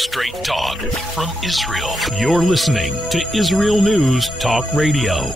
Straight talk from Israel. You're listening to Israel News Talk Radio.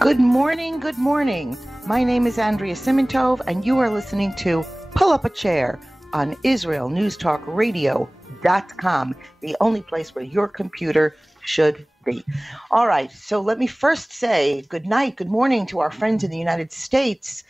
Good morning, good morning. My name is Andrea Simantov, and you are listening to Pull Up a Chair on IsraelNewsTalkRadio.com, the only place where your computer should be. All right, so let me first say good night, good morning to our friends in the United States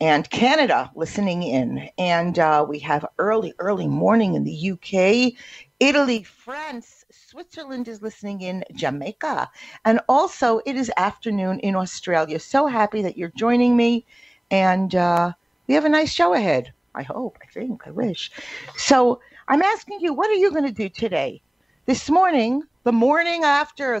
and Canada listening in. And uh, we have early, early morning in the UK, Italy, France, Switzerland is listening in Jamaica. And also, it is afternoon in Australia. So happy that you're joining me. And uh, we have a nice show ahead. I hope, I think, I wish. So I'm asking you, what are you going to do today? This morning, the morning after,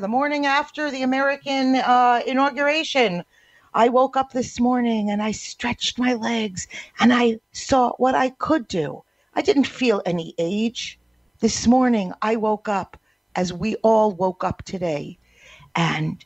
the morning after the American uh, inauguration, I woke up this morning and I stretched my legs and I saw what I could do. I didn't feel any age. This morning, I woke up as we all woke up today, and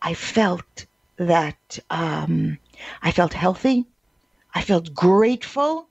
I felt that um, I felt healthy. I felt grateful.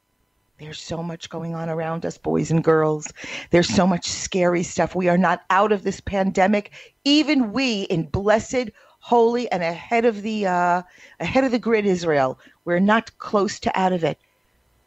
There's so much going on around us, boys and girls. There's so much scary stuff. We are not out of this pandemic. Even we, in blessed, holy, and ahead of the uh, ahead of the grid, Israel, we're not close to out of it.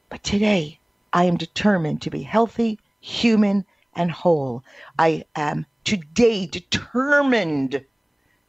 But today, I am determined to be healthy, human, and whole. I am today determined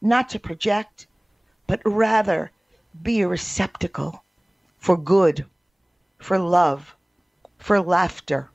not to project, but rather be a receptacle for good, for love, for laughter.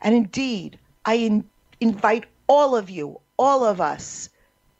And indeed, I in- invite all of you, all of us,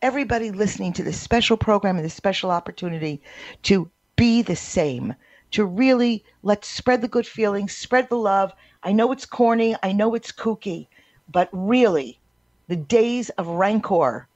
everybody listening to this special program and this special opportunity to be the same, to really let's spread the good feelings, spread the love. I know it's corny, I know it's kooky, but really, the days of rancor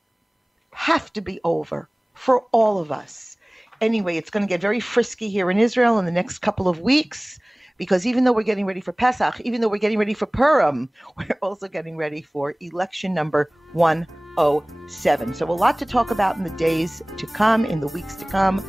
have to be over for all of us. Anyway, it's going to get very frisky here in Israel in the next couple of weeks because even though we're getting ready for Pesach, even though we're getting ready for Purim, we're also getting ready for election number 107. So, a lot to talk about in the days to come, in the weeks to come.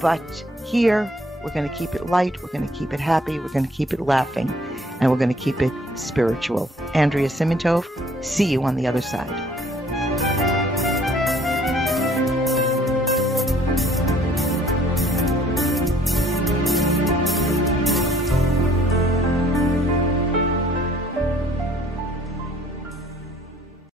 But here, we're going to keep it light, we're going to keep it happy, we're going to keep it laughing and we're going to keep it spiritual. Andrea Simantov, see you on the other side.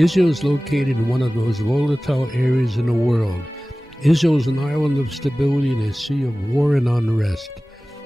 Israel is located in one of the most volatile areas in the world. Israel is an island of stability in a sea of war and unrest.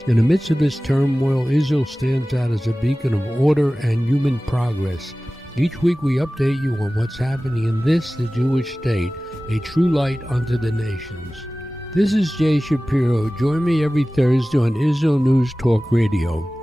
In the midst of this turmoil, Israel stands out as a beacon of order and human progress. Each week we update you on what's happening in this, the Jewish state, a true light unto the nations. This is Jay Shapiro. Join me every Thursday on Israel News Talk Radio.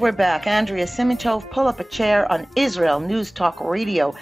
We're back. Andrea Simantov, pull up a chair on Israel News Talk Radio.com.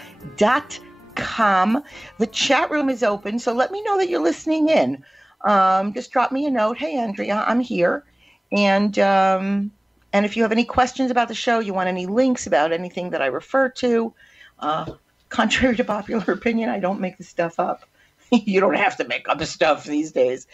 The chat room is open, so let me know that you're listening in. Um, just drop me a note. Hey, Andrea, I'm here. And um, and if you have any questions about the show, you want any links about anything that I refer to, uh, contrary to popular opinion, I don't make the stuff up. you don't have to make up stuff these days.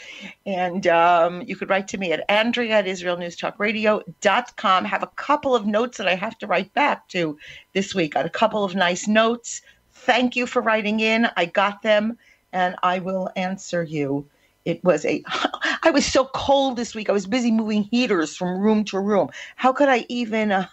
And um, you could write to me at Andrea at IsraelNewsTalkRadio.com. Have a couple of notes that I have to write back to this week. Got a couple of nice notes. Thank you for writing in. I got them and I will answer you. It was a, I was so cold this week. I was busy moving heaters from room to room. How could I even, um,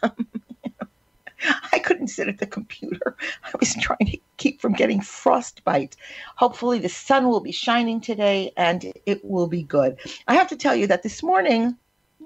I couldn't sit at the computer. I was trying to keep from getting frostbite. Hopefully, the sun will be shining today and it will be good. I have to tell you that this morning,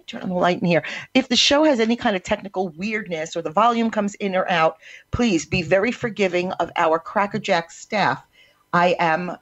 turn on the light in here. If the show has any kind of technical weirdness or the volume comes in or out, please be very forgiving of our Crackerjack staff. I am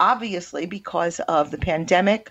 obviously because of the pandemic.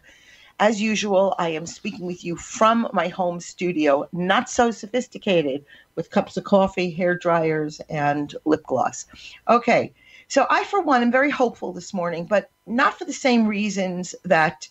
As usual, I am speaking with you from my home studio, not so sophisticated, with cups of coffee, hair dryers, and lip gloss. Okay, so I, for one, am very hopeful this morning, but not for the same reasons that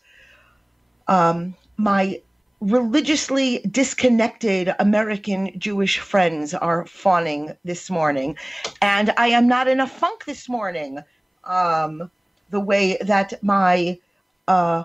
um, my religiously disconnected American Jewish friends are fawning this morning. And I am not in a funk this morning, um, the way that my uh,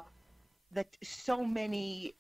that so many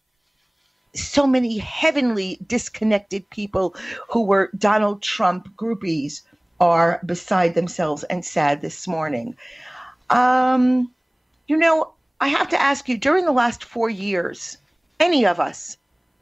so many heavenly disconnected people who were Donald Trump groupies are beside themselves and sad this morning. Um, you know, I have to ask you during the last four years, any of us,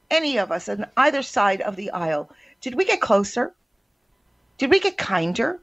any of us on either side of the aisle, did we get closer? Did we get kinder?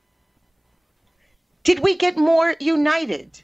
Did we get more united?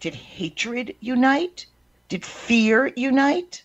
Did hatred unite? Did fear unite?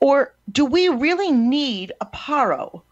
Or do we really need a Paro?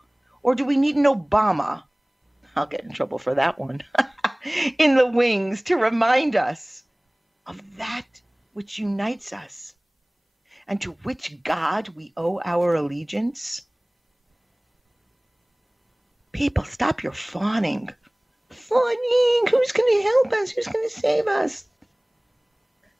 Or do we need an Obama? I'll get in trouble for that one. in the wings to remind us of that which unites us and to which God we owe our allegiance? People, stop your fawning. Fawning! Who's going to help us? Who's going to save us?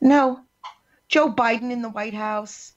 No, Joe Biden in the White House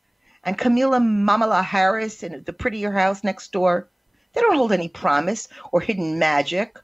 and Kamala Mamala Harris in the prettier house next door, they don't hold any promise or hidden magic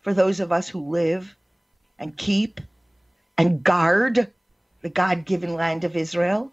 for those of us who live and keep and guard the God given land of Israel.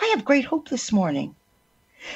I have great hope this morning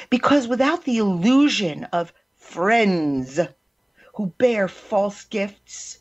because without the illusion of friends who bear false gifts,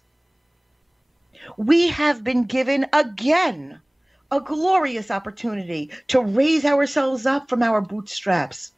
we have been given again a glorious opportunity to raise ourselves up from our bootstraps.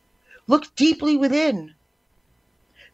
Look deeply within.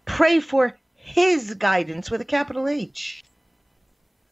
Pray for His guidance with a capital H.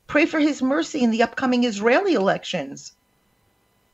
Pray for His mercy in the upcoming Israeli elections.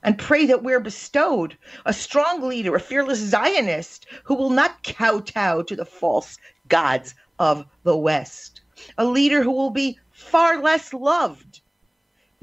And pray that we're bestowed a strong leader, a fearless Zionist who will not kowtow to the false gods of the West. A leader who will be far less loved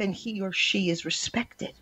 than he or she is respected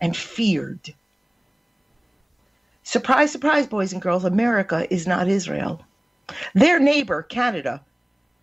and feared. Surprise, surprise, boys and girls, America is not Israel. Their neighbor, Canada,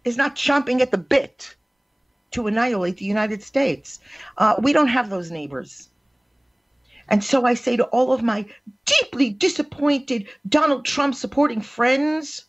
is not chomping at the bit to annihilate the United States. Uh, we don't have those neighbors. And so I say to all of my deeply disappointed Donald Trump supporting friends,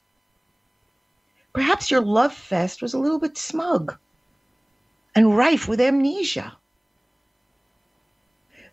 perhaps your love fest was a little bit smug and rife with amnesia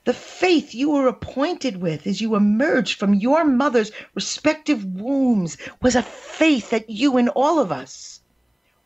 the faith you were appointed with as you emerged from your mother's respective wombs was a faith that you and all of us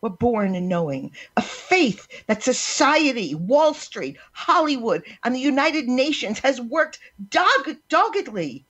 were born in knowing, a faith that society, Wall Street, Hollywood, and the United Nations has worked dog- doggedly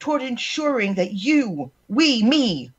toward ensuring that you, we, me,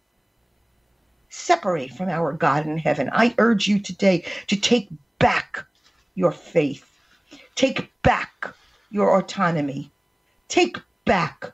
separate from our God in heaven. I urge you today to take back your faith. Take back your autonomy. Take back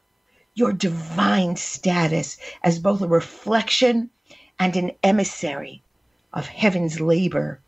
your divine status as both a reflection and an emissary of heaven's labor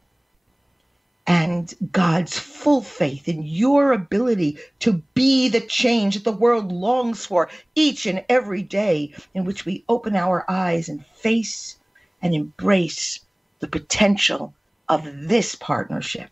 and God's full faith in your ability to be the change that the world longs for each and every day in which we open our eyes and face and embrace the potential of this partnership.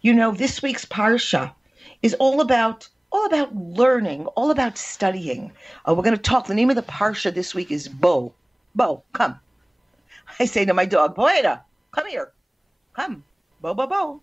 You know, this week's Parsha is all about all about learning, all about studying. Uh, we're going to talk. The name of the parsha this week is Bo. Bo, come. I say to my dog, Boeda, come here. Come. Bo, bo, bo.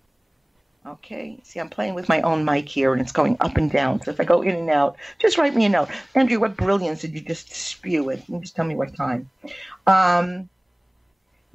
Okay. See, I'm playing with my own mic here and it's going up and down. So if I go in and out, just write me a note. Andrew, what brilliance did you just spew it? And just tell me what time. Um,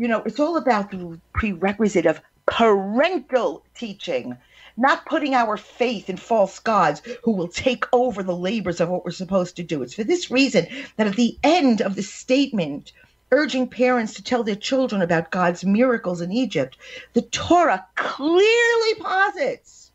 you know, it's all about the prerequisite of parental teaching, not putting our faith in false gods who will take over the labors of what we're supposed to do. It's for this reason that at the end of the statement, urging parents to tell their children about God's miracles in Egypt, the Torah clearly posits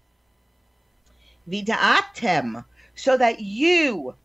Vida'atem so that you,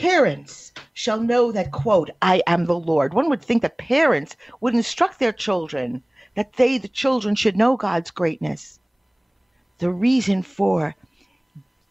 parents, shall know that, quote, I am the Lord. One would think that parents would instruct their children that they, the children, should know God's greatness. The reason for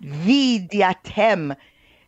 vida'atem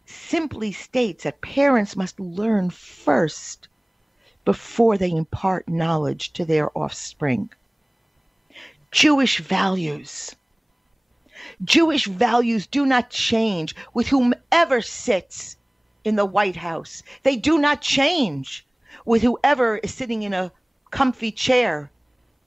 simply states that parents must learn first before they impart knowledge to their offspring. Jewish values. Jewish values do not change with whomever sits in the White House. They do not change with whoever is sitting in a comfy chair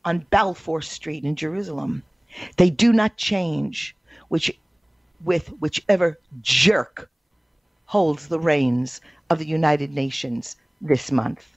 on Balfour Street in Jerusalem. They do not change which, with whichever jerk holds the reins of the United Nations this month.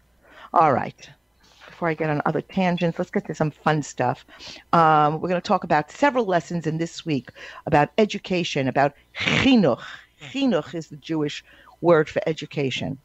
All right. Before I get on other tangents, let's get to some fun stuff. Um, we're going to talk about several lessons in this week about education, about chinuch. Chinuch is the Jewish word for education.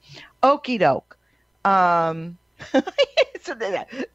Okie doke. Um, so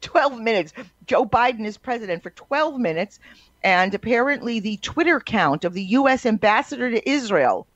12 minutes. Joe Biden is president for 12 minutes. And apparently, the Twitter account of the U.S. ambassador to Israel.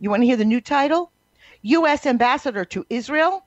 You want to hear the new title? U.S. ambassador to Israel,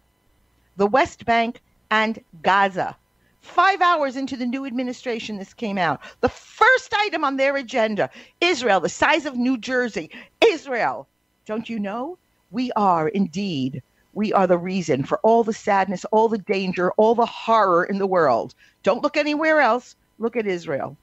the West Bank, and Gaza. Five hours into the new administration, this came out. The first item on their agenda Israel, the size of New Jersey. Israel. Don't you know? We are indeed we are the reason for all the sadness, all the danger, all the horror in the world. Don't look anywhere else. Look at Israel.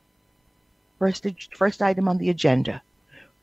First, first item on the agenda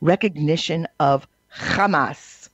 recognition of Hamas.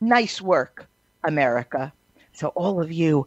Nice work, America. So, all of you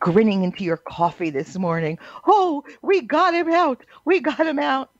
grinning into your coffee this morning, oh, we got him out. We got him out.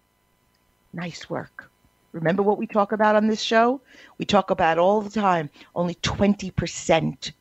Nice work. Remember what we talk about on this show? We talk about all the time only 20%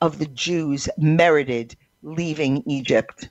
of the Jews merited leaving Egypt.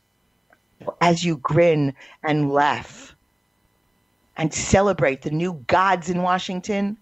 As you grin and laugh and celebrate the new gods in Washington,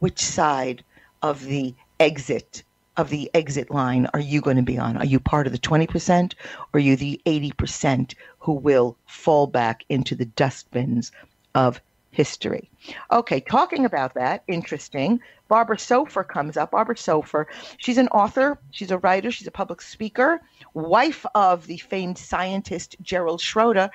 which side of the exit of the exit line are you going to be on? Are you part of the 20% or are you the 80% who will fall back into the dustbins of history. Okay, talking about that, interesting. Barbara Sofer comes up. Barbara Sofer, she's an author, she's a writer, she's a public speaker, wife of the famed scientist Gerald Schroeder.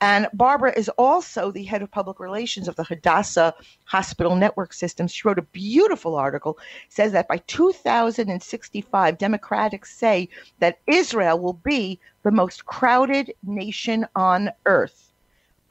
And Barbara is also the head of public relations of the Hadassah Hospital Network System. She wrote a beautiful article, says that by 2065, Democrats say that Israel will be the most crowded nation on earth.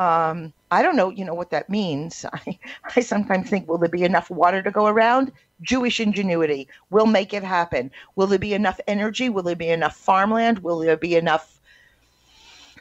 Um, I don't know, you know, what that means. I, I sometimes think, will there be enough water to go around? Jewish ingenuity will make it happen. Will there be enough energy? Will there be enough farmland? Will there be enough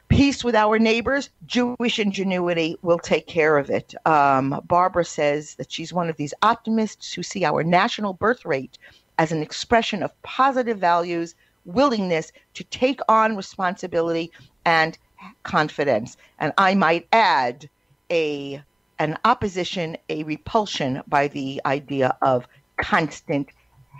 peace with our neighbors? Jewish ingenuity will take care of it. Um, Barbara says that she's one of these optimists who see our national birth rate as an expression of positive values, willingness to take on responsibility, and confidence. And I might add a an opposition, a repulsion by the idea of constant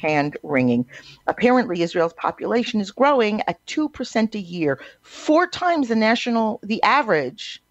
hand wringing. Apparently, Israel's population is growing at two percent a year, four times the national the average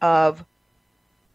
of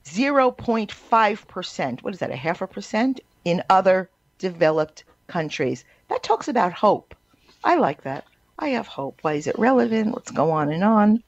0.5 percent. What is that? A half a percent in other developed countries. That talks about hope. I like that. I have hope. Why is it relevant? Let's go on and on.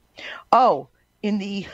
Oh, in the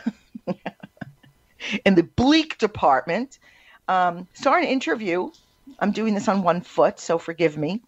in the bleak department, um, saw an interview. I'm doing this on one foot, so forgive me.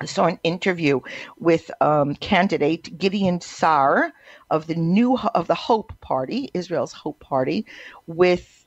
I saw an interview with um, candidate Gideon Sa'ar of the new of the Hope Party, Israel's Hope Party, with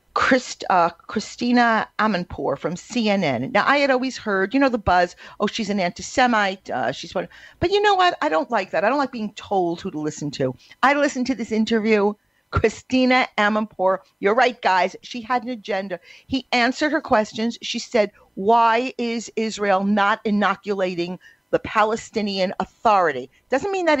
Christ, uh, Christiane Amanpour from CNN. Now, I had always heard, you know, the buzz. Oh, she's an anti-Semite. Uh, she's? But you know what? I don't like that. I don't like being told who to listen to. I listened to this interview. Christiane Amanpour, you're right, guys. She had an agenda. He answered her questions. She said, "Why is Israel not inoculating the Palestinian Authority?" Doesn't mean that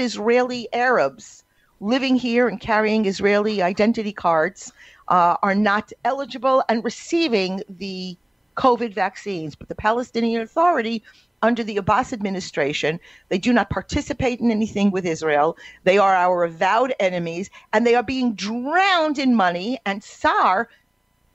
Israeli Arabs living here and carrying Israeli identity cards uh, are not eligible and receiving the COVID vaccines. But the Palestinian Authority, under the Abbas administration, they do not participate in anything with Israel. They are our avowed enemies, and they are being drowned in money. And Sa'ar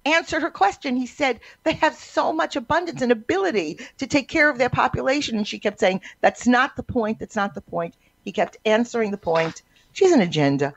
answered her question. He said they have so much abundance and ability to take care of their population. And she kept saying, That's not the point. That's not the point. He kept answering the point. She's an agenda.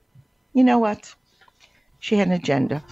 You know what? She had an agenda.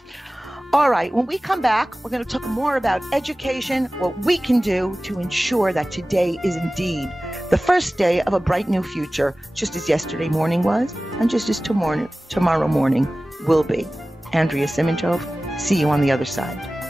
All right, when we come back, we're going to talk more about education, what we can do to ensure that today is indeed the first day of a bright new future, just as yesterday morning was, and just as tomorrow, tomorrow morning will be. Andrea Simantov, see you on the other side.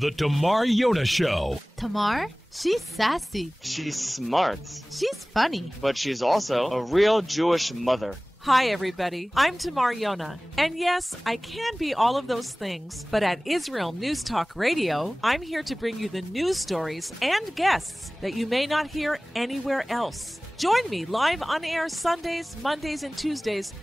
The Tamar Yona Show. Tamar? She's sassy. She's smart. She's funny. But she's also a real Jewish mother. Hi, everybody. I'm Tamar Yona. And yes, I can be all of those things, but at Israel News Talk Radio, I'm here to bring you the news stories and guests that you may not hear anywhere else. Join me live on air Sundays, Mondays, and Tuesdays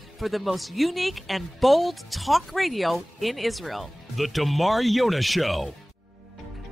for the most unique and bold talk radio in Israel. The Tamar Yona Show.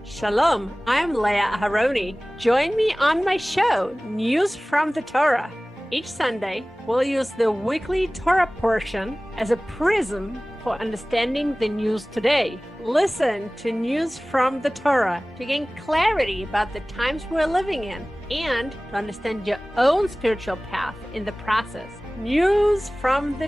Shalom, I'm Leah Aharoni. Join me on my show, News from the Torah. Each Sunday, we'll use the weekly Torah portion as a prism for understanding the news today. Listen to News from the Torah to gain clarity about the times we're living in and to understand your own spiritual path in the process. News from the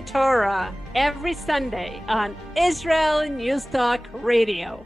Torah every Sunday on Israel News Talk Radio.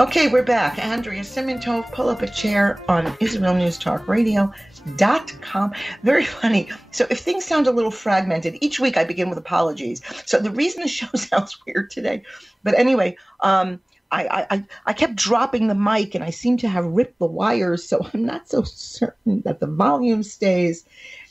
Okay, we're back. Andrea Simantov, pull up a chair on Israel News Talk Radio.com. Very funny. So, if things sound a little fragmented, each week I begin with apologies. So, the reason the show sounds weird today, but anyway, um, I, I, I kept dropping the mic and I seem to have ripped the wires, so I'm not so certain that the volume stays.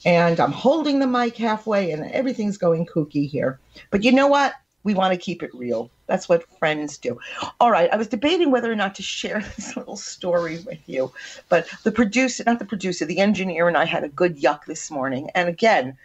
And I'm holding the mic halfway and everything's going kooky here. But you know what? We want to keep it real. That's what friends do. All right, I was debating whether or not to share this little story with you, but the producer, not the producer, the engineer and I had a good yuck this morning. And again,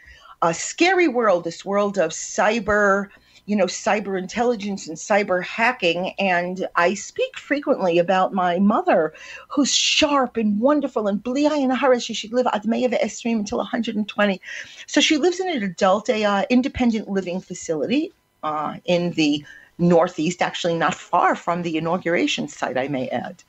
a scary world, this world of cyber, you know, cyber intelligence and cyber hacking. And I speak frequently about my mother, who's sharp and wonderful and bli ayin hara. She should live at Meyava Esrim until 120. So she lives in an adult, a uh, independent living facility uh, in the Northeast, actually not far from the inauguration site, I may add.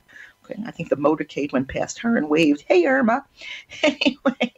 Okay, I think the motorcade went past her and waved, Hey, Irma. Anyway,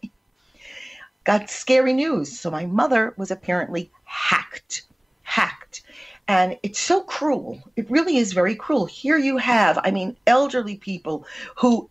got scary news. So my mother was apparently hacked. Hacked. And it's so cruel. It really is very cruel. Here you have, I mean, elderly people who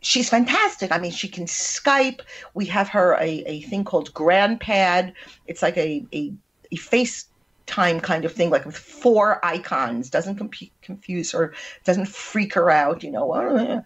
she's fantastic. I mean, she can Skype. We have her a, a thing called GrandPad. It's like a, a, a face time kind of thing, like with four icons, doesn't comp- confuse her, doesn't freak her out, you know.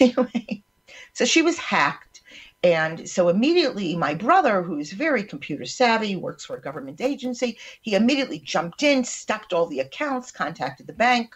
anyway, so she was hacked. And so immediately, my brother, who's very computer savvy, works for a government agency, he immediately jumped in, stuck all the accounts, contacted the bank,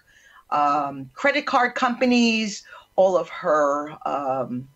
um, credit card companies, all of her, um,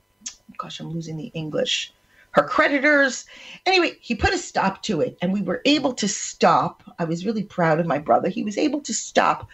gosh, I'm losing the English her creditors. Anyway, he put a stop to it, and we were able to stop. I was really proud of my brother. He was able to stop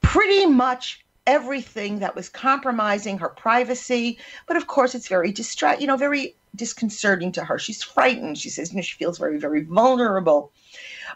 pretty much everything that was compromising her privacy. But of course, it's very distract, you know, very disconcerting to her. She's frightened. She says, you know, she feels very, very vulnerable.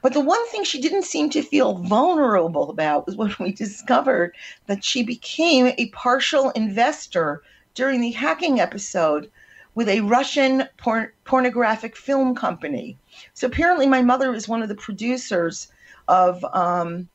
But the one thing she didn't seem to feel vulnerable about was when we discovered that she became a partial investor during the hacking episode with a Russian porn- pornographic film company. So apparently, my mother is one of the producers of um,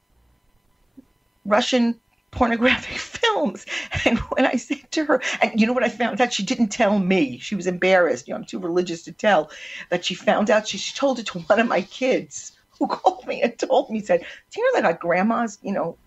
Russian pornographic films. And when I said to her, and you know what I found out? She didn't tell me. She was embarrassed. You know, I'm too religious to tell that she found out. She, she told it to one of my kids who called me and told me, said, Do you know that grandma's, you know,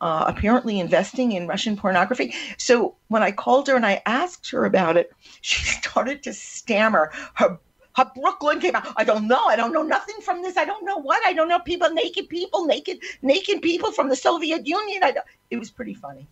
uh, apparently investing in Russian pornography. So when I called her and I asked her about it, she started to stammer. Her How Brooklyn came out. I don't know. I don't know nothing from this. I don't know what. I don't know people, naked people, naked, naked people from the Soviet Union. I don't, it was pretty funny.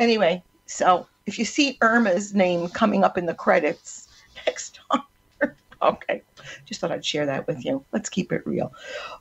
Anyway, so if you see Irma's name coming up in the credits next time, okay, just thought I'd share that with you. Let's keep it real.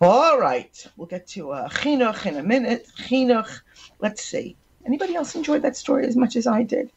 All right, we'll get to uh, chinuch in a minute. Chinuch. Let's see. Anybody else enjoyed that story as much as I did?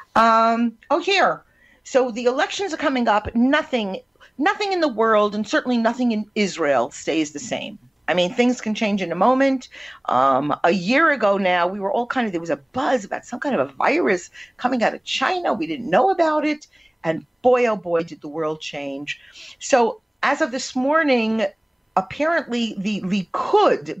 Um, oh, here. So the elections are coming up. Nothing, nothing in the world, and certainly nothing in Israel, stays the same. I mean, things can change in a moment. Um, a year ago now, we were all kind of, there was a buzz about some kind of a virus coming out of China. We didn't know about it. And boy, oh boy, did the world change. So as of this morning, apparently the Likud,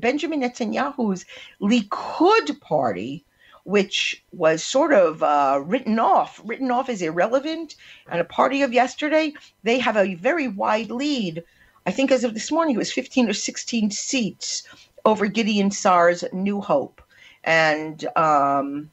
Benjamin Netanyahu's Likud party, which was sort of uh, written off, written off as irrelevant, and a party of yesterday, they have a very wide lead I think as of this morning, it was 15 or 16 seats over Gideon Sa'ar's New Hope. And um,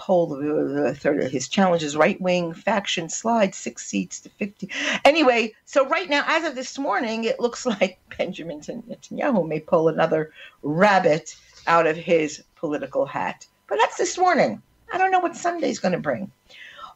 poll, the third of his challenges, right wing faction slide six seats to 50. Anyway, so right now, as of this morning, it looks like Benjamin Netanyahu may pull another rabbit out of his political hat. But that's this morning. I don't know what Sunday's going to bring.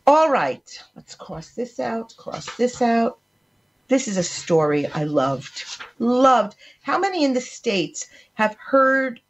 All right, let's cross this out, cross this out. This is a story I loved. Loved. How many in the States have heard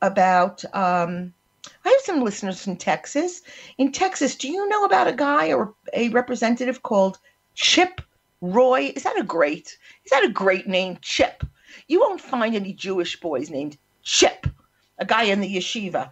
about? Um, I have some listeners from Texas. In Texas, do you know about a guy or a representative called Chip Roy? Is that a great? Is that a great name, Chip? You won't find any Jewish boys named Chip. A guy in the yeshiva.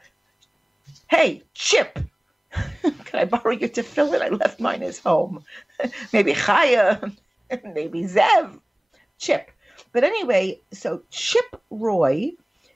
Hey, Chip. Can I borrow your tefillin? I left mine at home. Maybe Chaya. maybe Zev, Chip. But anyway, so Chip Roy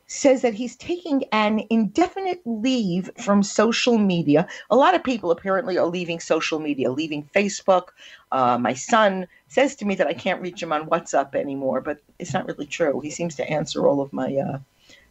says that he's taking an indefinite leave from social media. A lot of people apparently are leaving social media, leaving Facebook. Uh, my son says to me that I can't reach him on WhatsApp anymore, but it's not really true. He seems to answer all of my uh,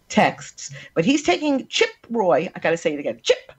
texts. But he's taking Chip Roy, I got to say it again, Chip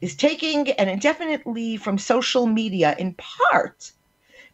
is taking an indefinite leave from social media in part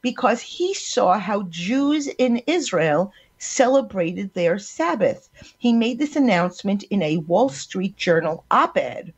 because he saw how Jews in Israel celebrated their Sabbath. He made this announcement in a Wall Street Journal op ed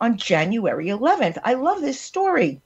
on January 11th. I love this story.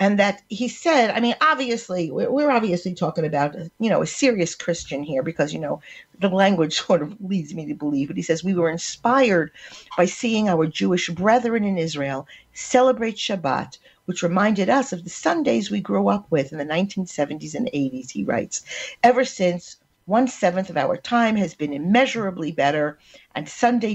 And that he said, I mean, obviously, we're obviously talking about, you know, a serious Christian here because, you know, the language sort of leads me to believe. But he says, we were inspired by seeing our Jewish brethren in Israel celebrate Shabbat which reminded us of the Sundays we grew up with in the 1970s and 80s, he writes. Ever since, one seventh of our time has been immeasurably better, and Sunday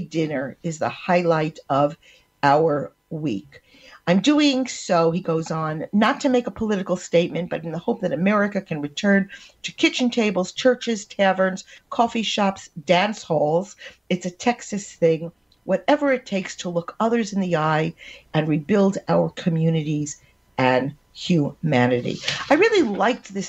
dinner is the highlight of our week. I'm doing so, he goes on, not to make a political statement, but in the hope that America can return to kitchen tables, churches, taverns, coffee shops, dance halls. It's a Texas thing whatever it takes to look others in the eye and rebuild our communities and humanity. I really liked this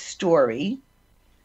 story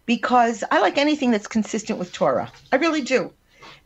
because I like anything that's consistent with Torah. I really do.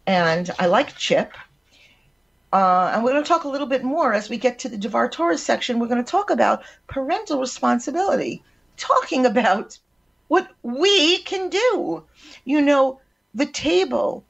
And I like Chip. Uh, and we're going to talk a little bit more as we get to the Devar Torah section. We're going to talk about parental responsibility, talking about what we can do. You know, the table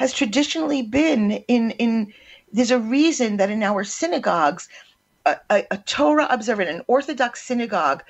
has traditionally been in in there's a reason that in our synagogues a, a, a torah observant an orthodox synagogue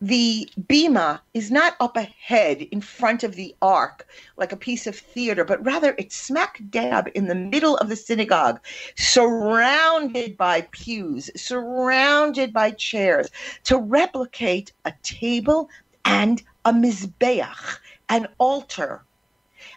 the bima is not up ahead in front of the ark like a piece of theater, but rather it's smack dab in the middle of the synagogue, surrounded by pews, surrounded by chairs, to replicate a table and a mizbeach, an altar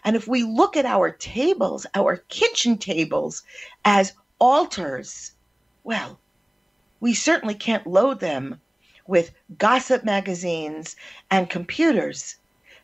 and if we look at our tables, our kitchen tables, as altars, well, we certainly can't load them with gossip magazines and computers.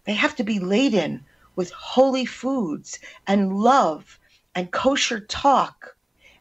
They have to be laden with holy foods and love and kosher talk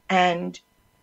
and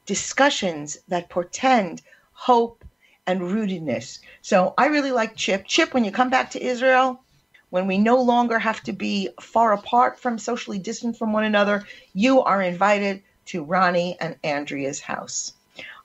discussions that portend hope and rootedness. So I really like Chip. Chip, when you come back to Israel, when we no longer have to be far apart from socially distant from one another, you are invited to Ronnie and Andrea's house.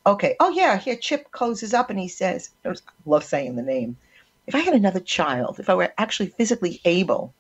Okay. Oh, yeah. Here, Chip closes up and he says, I love saying the name. if I had another child, if I were actually physically able,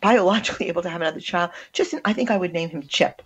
biologically able to have another child, just I think I would name him Chip,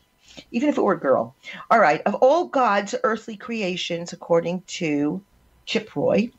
even if it were a girl. All right, of all God's earthly creations, according to Chip Roy,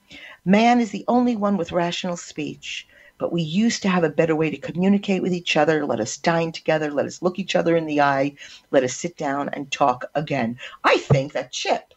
man is the only one with rational speech. But we used to have a better way to communicate with each other. Let us dine together. Let us look each other in the eye. Let us sit down and talk again. I think that Chip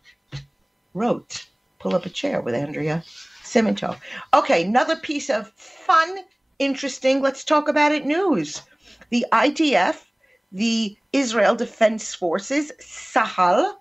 wrote Pull Up a Chair with Andrea Simantov. Okay, another piece of fun, interesting, let's talk about it news. The IDF, the Israel Defense Forces, Sahal,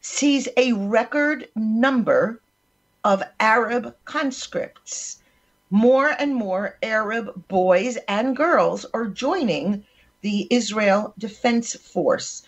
sees a record number of Arab conscripts more and more Arab boys and girls are joining the Israel Defense Force.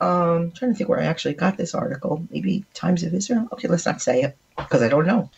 Um, I'm trying to think where I actually got this article. Maybe Times of Israel? Okay, let's not say it because I don't know.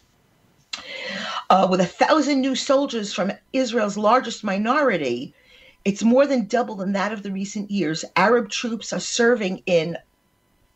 Uh, with a thousand new soldiers from Israel's largest minority, it's more than double than that of the recent years. Arab troops are serving in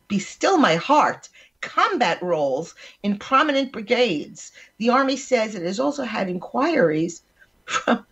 Be Still My Heart combat roles in prominent brigades. The Army says it has also had inquiries from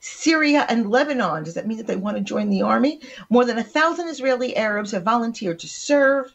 Syria and Lebanon. Does that mean that they want to join the army? More than a thousand Israeli Arabs have volunteered to serve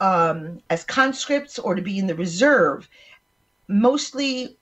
um, as conscripts or to be in the reserve. Mostly,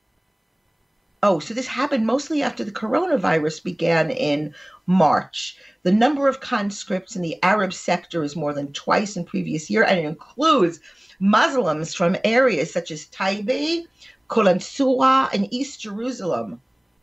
oh, so this happened mostly after the coronavirus began in March. The number of conscripts in the Arab sector is more than twice in previous year, and it includes Muslims from areas such as Taibe, Kolansua, and East Jerusalem.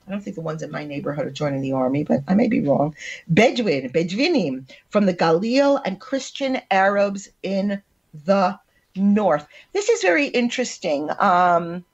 I don't think the ones in my neighborhood are joining the army, but I may be wrong. Bedouin, Bedouinim from the Galil and Christian Arabs in the north. This is very interesting. Um,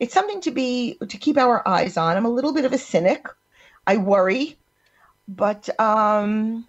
it's something to be to keep our eyes on. I'm a little bit of a cynic. I worry, but um,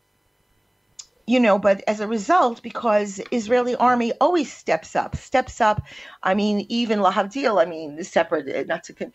you know, but as a result, because Israeli army always steps up, steps up. I mean, even Lahavdil, I mean, the separate, not to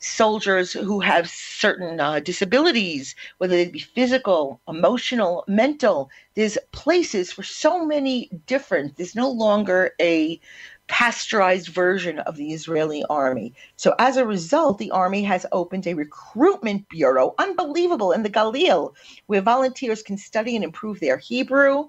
soldiers who have certain uh, disabilities, whether they be physical, emotional, mental. There's places for so many different. There's no longer a pasteurized version of the Israeli army. So as a result, the army has opened a recruitment bureau, unbelievable, in the Galil, where volunteers can study and improve their Hebrew.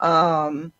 Um,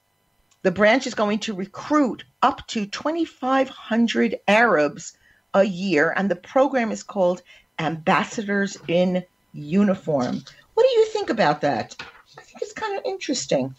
the branch is going to recruit up to 2,500 Arabs a year, and the program is called Ambassadors in Uniform. What do you think about that? I think it's kind of interesting.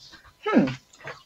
Hmm.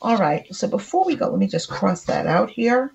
All right, so before we go, let me just cross that out here.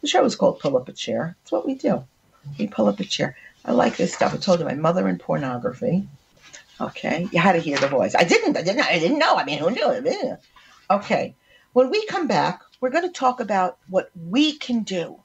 The show is called Pull Up a Chair. That's what we do. We pull up a chair. I like this stuff. I told you my mother in pornography. Okay, you had to hear the voice. I didn't. I didn't. I didn't know. I mean, who knew? Okay, when we come back, we're going to talk about what we can do.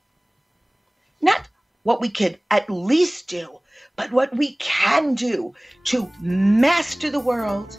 Not what we could at least do, but what we can do to master the world,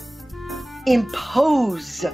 impose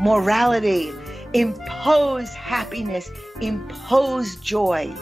morality, impose happiness, impose joy.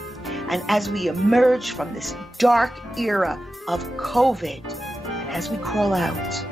And as we emerge from this dark era of COVID, and as we crawl out,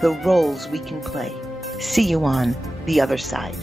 the roles we can play. See you on the other side.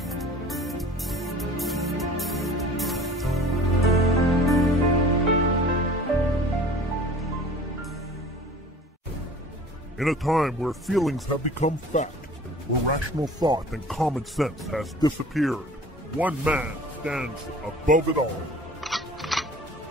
In a time where feelings have become fact, where rational thought and common sense has disappeared. One man stands above it all.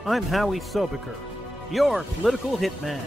I'm Howie Sobaker, your political hitman.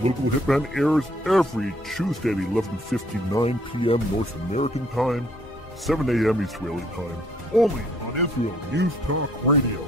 Local Hitman airs every Tuesday at 11.59 p.m. North American time, 7 a.m. Israeli time, only on Israel News Talk Radio.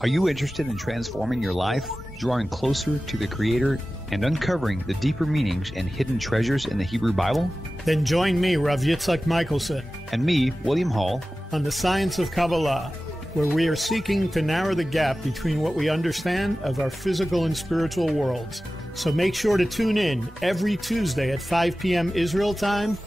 Are you interested in transforming your life, drawing closer to the Creator, and uncovering the deeper meanings and hidden treasures in the Hebrew Bible? Then join me, Rav Yitzhak Michelson, and me, William Hall, on the Science of Kabbalah, where we are seeking to narrow the gap between what we understand of our physical and spiritual worlds. So make sure to tune in every Tuesday at 5 p.m. Israel time,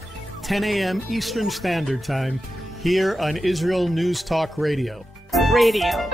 10 a.m. Eastern Standard Time, here on Israel News Talk Radio. Radio.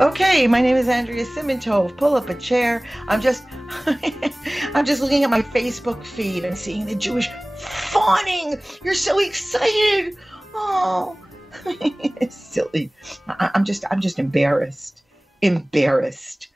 Okay, my name is Andrea Simantov. Pull up a chair. I'm just I'm just looking at my Facebook feed and seeing the Jewish fawning. You're so excited. Oh, silly. I- I'm just I'm just embarrassed. Embarrassed.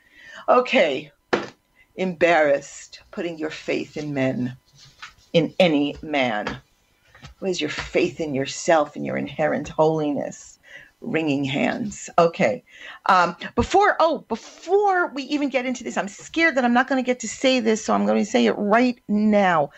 Okay. Embarrassed. Putting your faith in men. In any man. Where's your faith in yourself and your inherent holiness? Wringing hands. Okay. Um, before, oh, before we even get into this, I'm scared that I'm not going to get to say this, so I'm going to say it right now.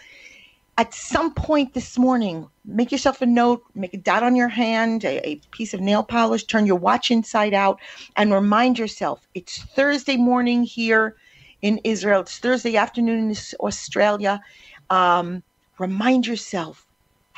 At some point this morning, make yourself a note, make a dot on your hand, a, a piece of nail polish, turn your watch inside out, and remind yourself it's Thursday morning here in Israel, it's Thursday afternoon in Australia. Um, remind yourself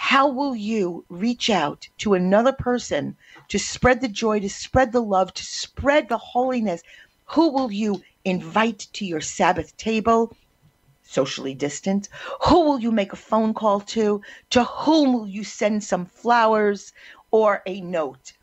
how will you reach out to another person to spread the joy, to spread the love, to spread the holiness? Who will you invite to your Sabbath table, socially distant? Who will you make a phone call to? To whom will you send some flowers or a note?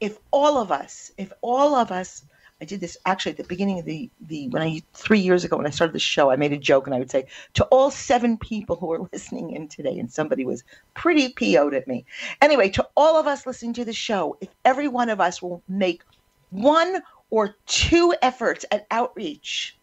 If all of us, if all of us I did this actually at the beginning of the the when I three years ago when I started the show. I made a joke and I would say to all seven people who are listening in today, and somebody was pretty PO'd at me. Anyway, to all of us listening to the show, if every one of us will make one or two efforts at outreach,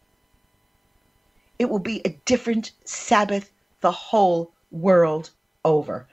it will be a different Sabbath the whole world over.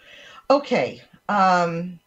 Okay. Um,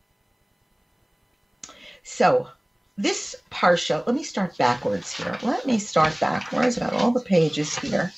so this parsha, let me start backwards here. Let me start backwards. I got all the pages here.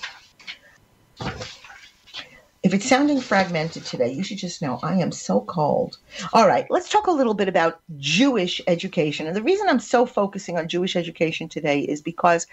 If it's sounding fragmented today, you should just know I am so cold. All right, let's talk a little bit about Jewish education. And the reason I'm so focusing on Jewish education today is because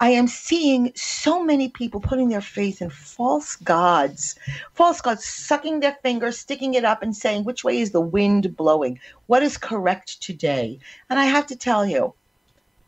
I am seeing so many people putting their faith in false gods, false gods sucking their finger, sticking it up, and saying, which way is the wind blowing? What is correct today? And I have to tell you,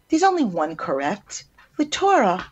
there's only one correct. The Torah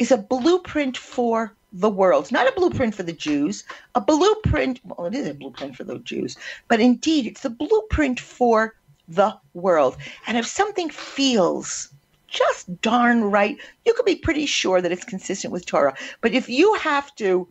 is a blueprint for the world, not a blueprint for the Jews, a blueprint. Well, it is a blueprint for the Jews, but indeed, it's the blueprint for the world. And if something feels just darn right, you can be pretty sure that it's consistent with Torah. But if you have to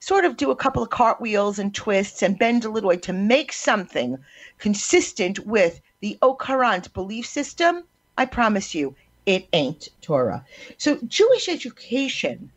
sort of do a couple of cartwheels and twists and bend a little way to make something consistent with the au courant belief system, I promise you, it ain't Torah. So Jewish education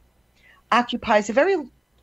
occupies a very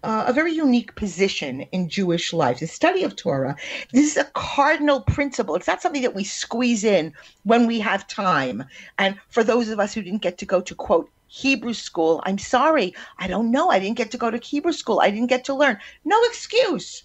uh, a very unique position in Jewish life. The study of Torah, this is a cardinal principle. It's not something that we squeeze in when we have time. And for those of us who didn't get to go to quote Hebrew school, I'm sorry, I don't know. I didn't get to go to Hebrew school. I didn't get to learn. No excuse.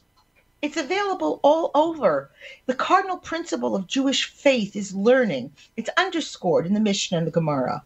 It's available all over. The cardinal principle of Jewish faith is learning. It's underscored in the Mishnah and the Gemara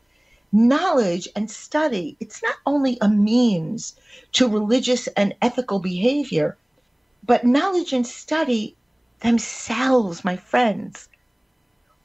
knowledge and study, it's not only a means to religious and ethical behavior, but knowledge and study themselves, my friends,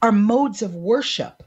are modes of worship.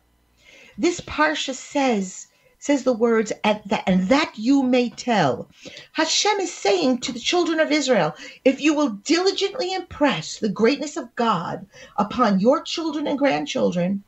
This parsha says, says the words, at that, and that you may tell. Hashem is saying to the children of Israel, if you will diligently impress the greatness of God upon your children and grandchildren,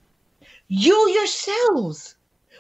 you yourselves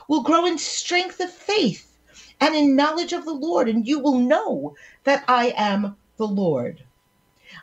will grow in strength of faith and in knowledge of the Lord, and you will know that I am the Lord.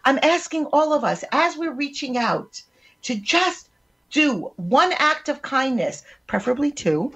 I'm asking all of us as we're reaching out to just do one act of kindness, preferably two,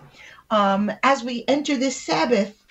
um, as we enter this Sabbath,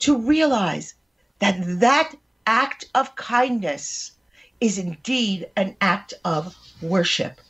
to realize that that act of kindness is indeed an act of worship.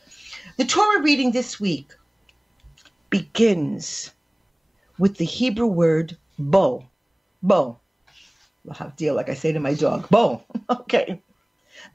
The Torah reading this week begins with the Hebrew word bo. Bo. Deal, like I say to my dog. Bo. Okay.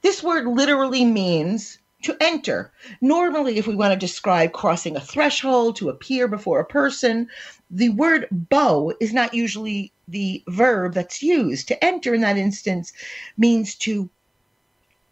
This word literally means to enter. Normally, if we want to describe crossing a threshold to appear before a person, the word bo is not usually the verb that's used. To enter in that instance means to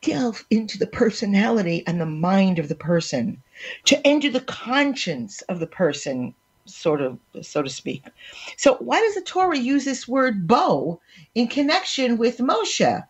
delve into the personality and the mind of the person, to enter the conscience of the person, sort of so to speak. So why does the Torah use this word bo in connection with Moshe?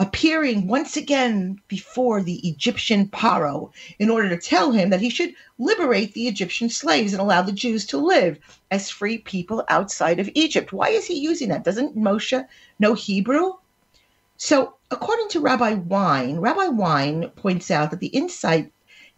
appearing once again before the Egyptian Paro in order to tell him that he should liberate the Egyptian slaves and allow the Jews to live as free people outside of Egypt. Why is he using that? Doesn't Moshe know Hebrew? So, according to Rabbi Wein, Rabbi Wein points out that the insight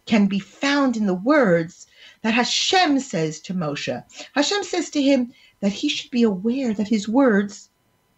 can be found in the words that Hashem says to Moshe. Hashem says to him that he should be aware that his words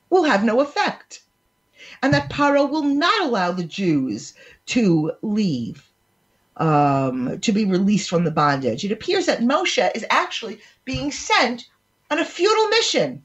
will have no effect and that Paro will not allow the Jews to leave, um, to be released from the bondage. It appears that Moshe is actually being sent on a futile mission.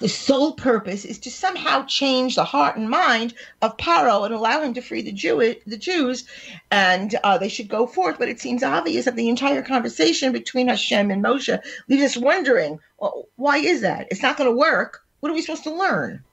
The sole purpose is to somehow change the heart and mind of Paro and allow him to free the Jew the Jews, and uh, they should go forth. But it seems obvious that the entire conversation between Hashem and Moshe leaves us wondering, well, why is that? It's not going to work. What are we supposed to learn?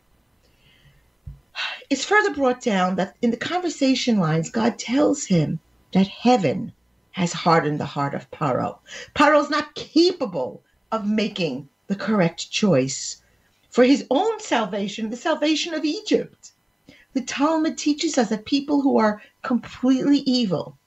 It's further brought down that in the conversation lines, God tells him that heaven has hardened the heart of Paro. Paro is not capable of making the correct choice for his own salvation, the salvation of Egypt. The Talmud teaches us that people who are completely evil,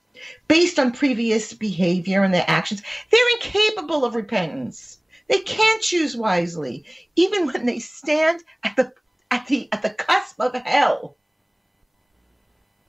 based on previous behavior and their actions, they're incapable of repentance. They can't choose wisely, even when they stand at the at the at the cusp of hell.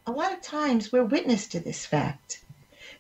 A lot of times we're witness to this fact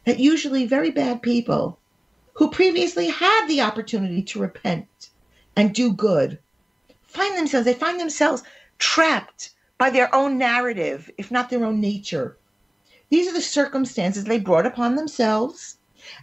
that usually very bad people who previously had the opportunity to repent and do good find themselves they find themselves trapped by their own narrative if not their own nature. These are the circumstances they brought upon themselves.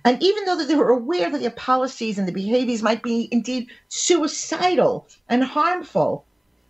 And even though they were aware that their policies and the behaviors might be indeed suicidal and harmful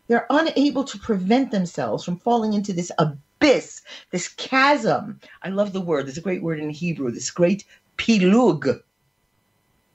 they're unable to prevent themselves from falling into this abyss, this chasm. I love the word, there's a great word in Hebrew, this great pilug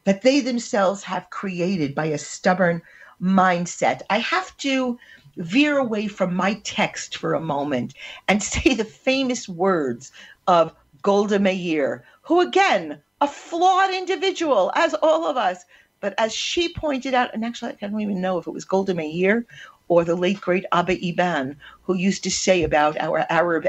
that they themselves have created by a stubborn mindset. I have to veer away from my text for a moment and say the famous words of Golda Meir, who again, a flawed individual, as all of us, but as she pointed out, and actually I don't even know if it was Golda Meir or the late great Abba Eban, who used to say about our Arab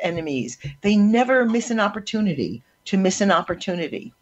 enemies, they never miss an opportunity to miss an opportunity.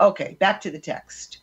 Okay, back to the text.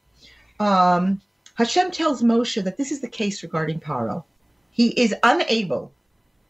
Um, Hashem tells Moshe that this is the case regarding Paro. He is unable,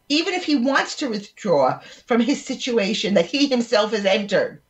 even if he wants to withdraw from his situation that he himself has entered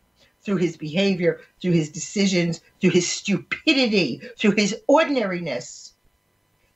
through his behavior, through his decisions, through his stupidity, through his ordinariness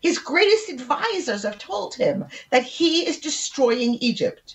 his greatest advisors have told him that he is destroying Egypt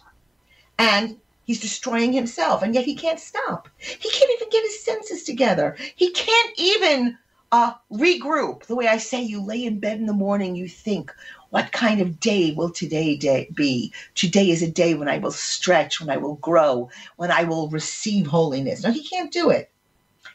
and he's destroying himself, and yet he can't stop. He can't even get his senses together. He can't even uh, regroup. The way I say, you lay in bed in the morning, you think, what kind of day will today day be? Today is a day when I will stretch, when I will grow, when I will receive holiness. No, he can't do it.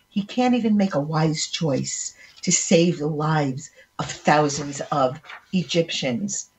He can't even make a wise choice to save the lives of thousands of Egyptians.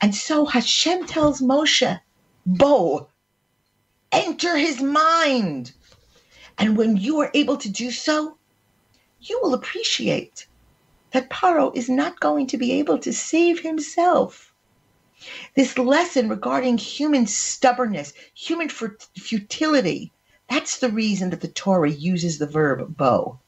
And so Hashem tells Moshe, Bo, enter his mind. And when you are able to do so, you will appreciate that Paro is not going to be able to save himself. This lesson regarding human stubbornness, human futility, that's the reason that the Torah uses the verb bo.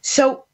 So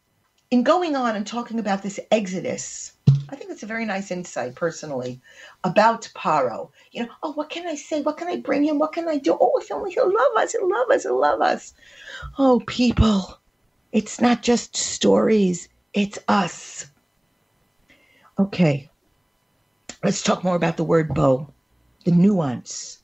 in going on and talking about this exodus, I think it's a very nice insight personally about Paro. You know, oh, what can I say? What can I bring him? What can I do? Oh, if only he'll love us, he'll love us, he'll love us. Oh, people, it's not just stories, it's us. Okay, let's talk more about the word bo, the nuance,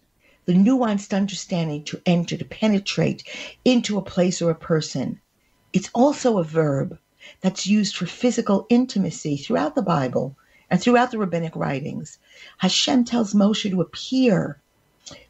the nuanced understanding to enter, to penetrate into a place or a person. It's also a verb that's used for physical intimacy throughout the Bible and throughout the rabbinic writings. Hashem tells Moshe to appear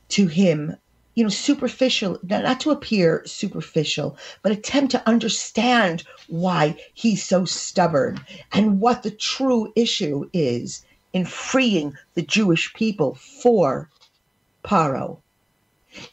to him, you know, superficial, not to appear superficial, but attempt to understand why he's so stubborn and what the true issue is in freeing the Jewish people for Paro.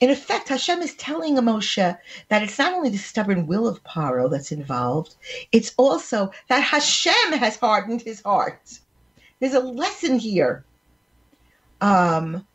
In effect, Hashem is telling Moshe that it's not only the stubborn will of Paro that's involved, it's also that Hashem has hardened his heart. There's a lesson here. um,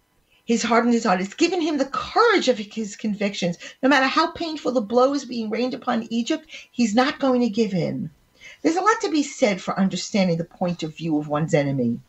his heart and his heart. It's given him the courage of his convictions. No matter how painful the blow is being rained upon Egypt, he's not going to give in. There's a lot to be said for understanding the point of view of one's enemy.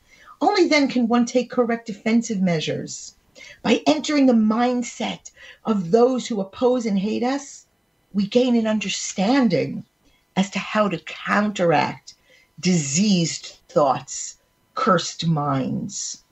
Only then can one take correct defensive measures. By entering the mindset of those who oppose and hate us, we gain an understanding as to how to counteract diseased thoughts, cursed minds.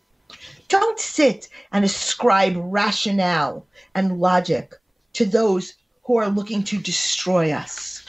Don't sit and ascribe rationale and logic to those who are looking to destroy us.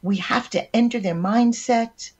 We have to enter their mindset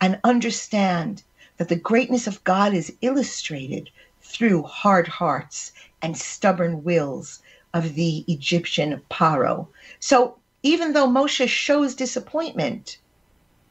and understand that the greatness of God is illustrated through hard hearts and stubborn wills of the Egyptian Paro. So even though Moshe shows disappointment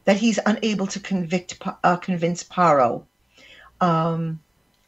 that he's unable to convict, uh, convince Paro, um,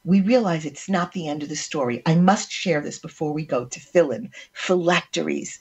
we realize it's not the end of the story. I must share this before we go. Tefillin, phylacteries.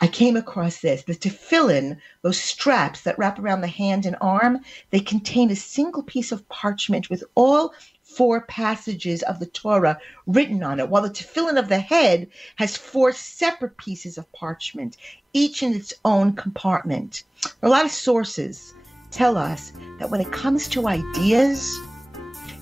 I came across this. The tefillin, those straps that wrap around the hand and arm, they contain a single piece of parchment with all four passages of the Torah written on it, while the tefillin of the head has four separate pieces of parchment, each in its own compartment. A lot of sources tell us that when it comes to ideas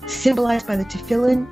symbolized by the tefillin,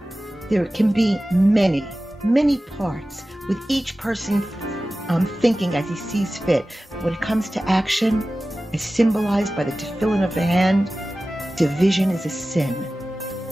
there can be many, many parts, with each person um, thinking as he sees fit. When it comes to action, as symbolized by the tefillin of the hand, division is a sin.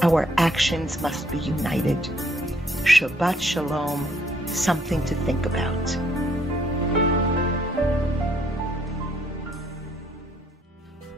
Our actions must be united. Shabbat Shalom, something to think about.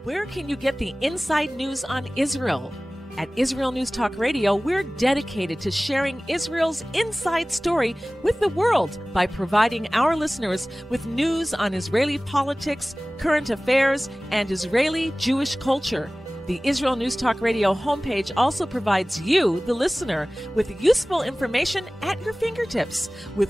Where can you get the inside news on Israel? At Israel News Talk Radio, we're dedicated to sharing Israel's inside story with the world by providing our listeners with news on Israeli politics, current affairs, and Israeli Jewish culture. The Israel News Talk Radio homepage also provides you, the listener, with useful information at your fingertips, with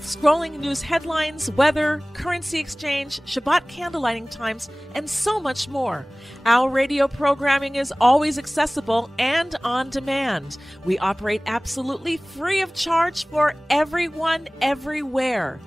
scrolling news headlines, weather, currency exchange, Shabbat candlelighting times, and so much more. Our radio programming is always accessible and on demand. We operate absolutely free of charge for everyone, everywhere.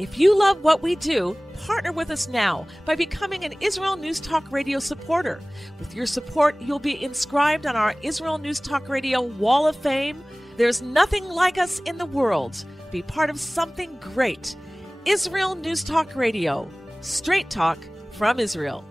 If you love what we do, partner with us now by becoming an Israel News Talk Radio supporter. With your support, you'll be inscribed on our Israel News Talk Radio Wall of Fame. There's nothing like us in the world. Be part of something great. Israel News Talk Radio. Straight talk from Israel.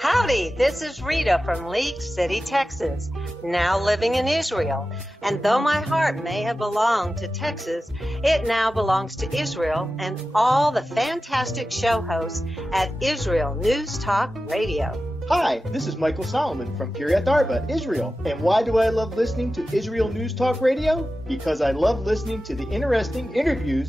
Howdy, this is Rita from League City, Texas, now living in Israel. And though my heart may have belonged to Texas, it now belongs to Israel and all the fantastic show hosts at Israel News Talk Radio. Hi, this is Michael Solomon from Kiryat Arba, Israel. And why do I love listening to Israel News Talk Radio? Because I love listening to the interesting interviews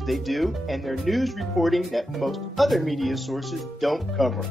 they do and their news reporting that most other media sources don't cover.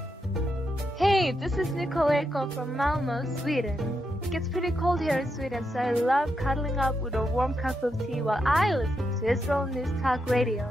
Hey, this is Nicoleko from Malmo, Sweden. It gets pretty cold here in Sweden, so I love cuddling up with a warm cup of tea while I listen to Israel News Talk Radio.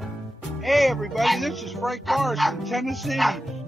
Hey everybody, this is Frank Morris from Tennessee.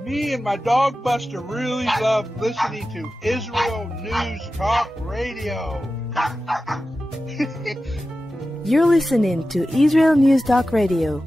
Me and my dog Buster really love listening to Israel News Talk Radio. You're listening to Israel News Talk Radio.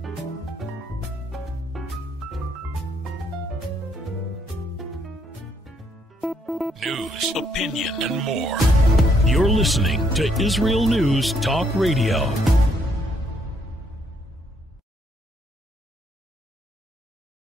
Opinion, and more. You're listening to Israel News Talk Radio.